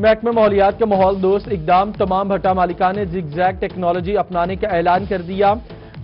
महकमे माहौलियात का माहौल दोस्त, इकदाम तमाम भट्टा मालिका ने जिग जैग टेक्नोलॉजी अपनाने का ऐलान कर दिया।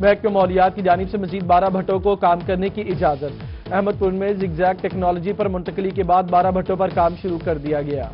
महकमे माहौलियात की जानब से मजीद बारह भट्टों को काम करने की इजाज़त। अहमदपुर में जिग जैग टेक्नोलॉजी पर मुंतकली के बाद बारह भट्टों पर काम शुरू कर दिया गया।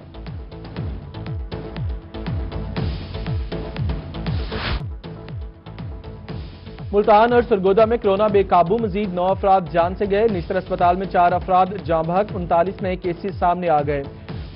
मुल्तान और सरगोदा में कोरोना बेकाबू, मजीद नौ अफराद जान से गए। निश्तर अस्पताल में चार अफराद जाँ उनतालीस नए केसेस सामने आ गए।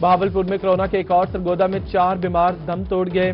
बहावलपुर में कोरोना के एक और सरगोदा में चार बीमार दम तोड़ गए।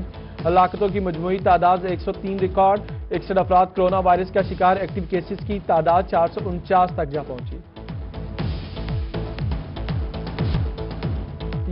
हलाकतों की मजमू तादाद 103 रिकॉर्ड। इकसठ अफराद कोरोना वायरस का शिकार एक्टिव केसेस की तादाद चार सौ उनचास तक जा पहुँची।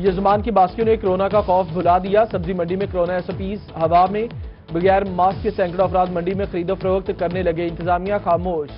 यजमान की बासियों ने कोरोना का खौफ भुला दिया। सब्ज़ी मंडी में कोरोना एसओपीज हवा में, बगैर मास्क के सैकड़ों अफराद मंडी में खरीदो फरोख्त करने लगे इंतजामिया खामोश।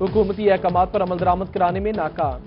हुकूमती अहकाम पर अमल दरामद कराने में नाकाम।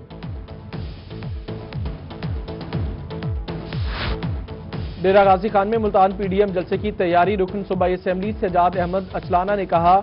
डेरा गाजी खान में मुल्तान पीडीएम जलसे की तैयारी, रुकन सूबाई असम्बली सजाद अहमद अचलाना ने कहा,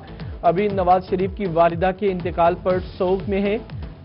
अभी नवाज़ शरीफ की वालिदा के इंतकाल पर सोग में है।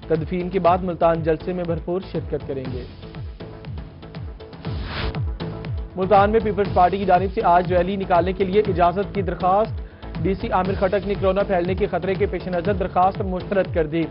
तदफीन के बाद मुल्तान जलसे में भरपूर शिरकत करेंगे। मुल्तान में पीपल्स पार्टी की जानब से आज रैली निकालने के लिए इजाज़त की दरखास्त। डीसी आमिर खटक ने कोरोना फैलने के खतरे के पेश नज़र दरखास्त मुस्तरद कर दी।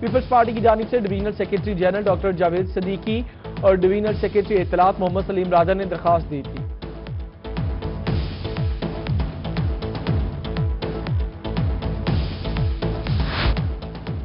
पीपल्स पार्टी की जानब से divisional secretary general doctor Javed Siddiqui और डिवीजनल सेक्रेटरी इतलात मोहम्मद सलीम राजा ने दरखास्त दी थी।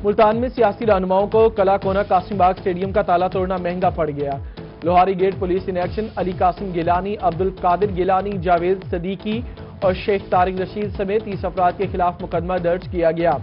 मुल्तान में सियासी रहनुमाओं को कला कोना कासिम बाग स्टेडियम का ताला तोड़ना महँगा पड़ गया। Lohari gate police in action Ali Qasim Gilani, Abdul Qadir Gilani, Javed Siddiqui और शेख तारिक रशीद समेत तीस अफराद के खिलाफ मुकदमा दर्ज किया गया।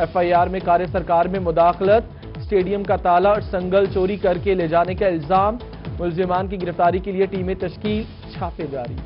एफ़ आई आर में कार्य सरकार में मुदाखलत स्टेडियम का ताला और संगल चोरी करके ले जाने का इल्ज़ाम। मुलजिमान की गिरफ्तारी के लिए टीमें तश्कील, छापे जारी।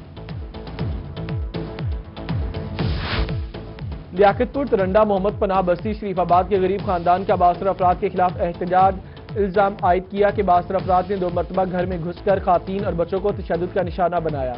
लियाकतपुर, तरंडा, मोहम्मद पनाह बस्ती शरीफाबाद के गरीब खानदान का बासर अफराद के खिलाफ एहतजाज इल्ज़ाम आयद किया कि बासर अफराद ने दो मरतबा घर में घुसकर खातन और बच्चों को तशद का निशाना बनाया।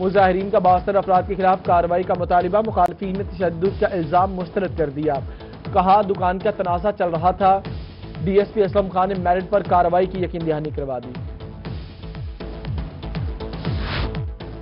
मुजाहरीन का बासर अफराद के खिलाफ कार्रवाई का मुतालबा मुखालफी ने तशद का इल्ज़ाम मुस्तरद कर दिया। कहा, दुकान का तनाजा चल रहा था। डीएसपी असलम खान ने मेरिट पर कार्रवाई की, यकीन दहानी करवा दी।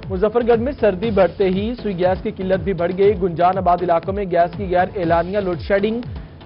मुजफ्फरगढ़ में सर्दी बढ़ते ही सुई गैस की किल्लत भी बढ़ गई। गुंजान आबाद इलाकों में गैस की गैर एलानिया लोड शेडिंग,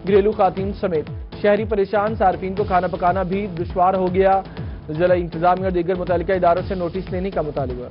घरेलू खातन समेत। शहरी परेशान, सार्फिन को खाना पकाना भी दुशवार हो गया। जिला इंतजामिया और दीगर मुतल इदारों से नोटिस लेने का मुतालबा।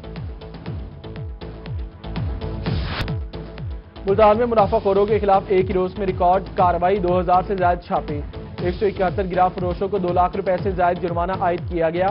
मुल्तान में मुनाफाखोरों के खिलाफ एक ही रोज में रिकॉर्ड कार्रवाई 2000 से ज़्यादा छापे। एक सौ इकहत्तर गिरा फरोशों को दो लाख रुपए से ज़्यादा जुर्माना आयद किया गया।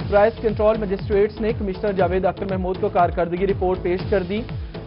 प्राइस कंट्रोल मजिस्ट्रेट्स ने कमिश्नर जावेद अख्तर महमूद को कारकर्दगी रिपोर्ट पेश कर दी।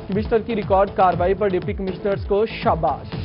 कमिश्नर की रिकॉर्ड कार्रवाई पर डिप्टी कमिश्नर्स को शाबाश।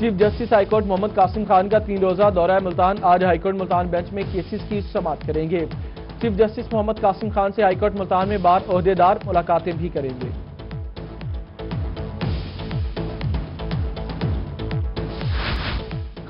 Chief justice high court Mohammad Qasim Khan का तीन रोजा दौरा मुल्तान, आज हाईकोर्ट मुल्तान बेंच में केसेस की समाप्त करेंगे। चीफ जस्टिस मोहम्मद कासिम खान से हाईकोर्ट मुल्तान में बार अहदेदार, मुलाकातें भी करेंगे।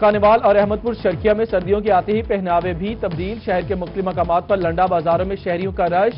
खानेवाल और अहमदपुर शर्किया में सर्दियों के आते ही पहनावे भी तब्दील। शहर के मुख्य मकाम पर लंडा बाजारों में शहरियों का रश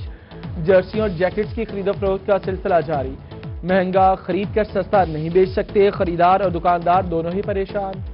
जर्सी और जैकेट्स की खरीदो फरोख्त का सिलसिला जारी। महँगा खरीद कर सस्ता नहीं बेच सकते खरीदार और दुकानदार दोनों ही परेशान।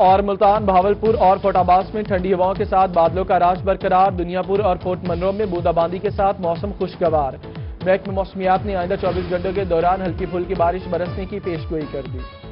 और मुल्तान, भावलपुर और फोटाबास में ठंडी हवाओं के साथ बादलों का राज बरकरार। दुनियापुर और फोर्ट मनरो में बूंदाबांदी के साथ मौसम खुशगवार। महकमे मौसमियात ने आइंदा 24 घंटों के दौरान हल्की फुल्की बारिश, बरसने की पेशगोई कर दी।